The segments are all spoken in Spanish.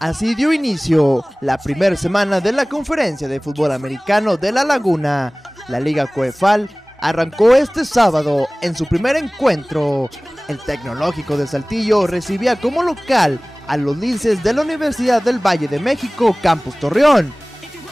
Así dio inicio la primera semana de la conferencia de fútbol americano de La Laguna. La Liga Coefal arrancó este sábado en su primer encuentro. El Tecnológico de Saltillo recibía como local a los linces de la Universidad del Valle de México, Campus Torreón.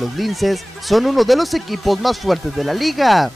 Los linces son uno de los equipos más fuertes de la liga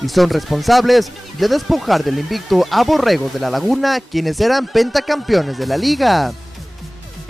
y son responsables de despojar del invicto a Borregos de la Laguna, quienes eran pentacampeones de la liga.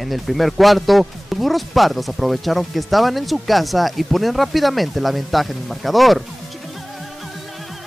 En el primer cuarto, los burros pardos aprovecharon que estaban en su casa y ponían rápidamente la ventaja en el marcador.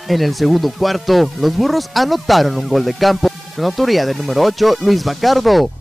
En el segundo cuarto, los burros anotaron un gol de campo con autoría del número 8, Luis Bacardo.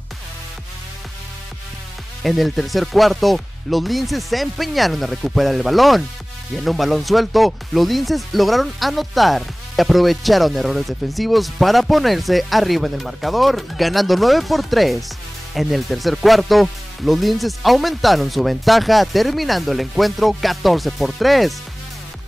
En el tercer cuarto, los linces se empeñaron a recuperar el balón. Y en un balón suelto, los linces lograron anotar y aprovecharon errores defensivos para ponerse arriba en el marcador, ganando 9 por 3. En el tercer cuarto, los linces aumentaron su ventaja, terminando el encuentro 14 por 3,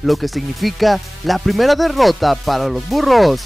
lo que significa la primera derrota para los burros,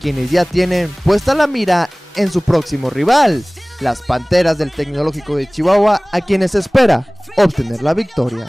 quienes ya tienen puesta la mira en su próximo rival, las Panteras del Tecnológico de Chihuahua, a quienes espera obtener la victoria.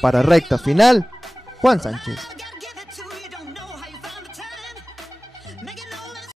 Para recta final, Juan Sánchez.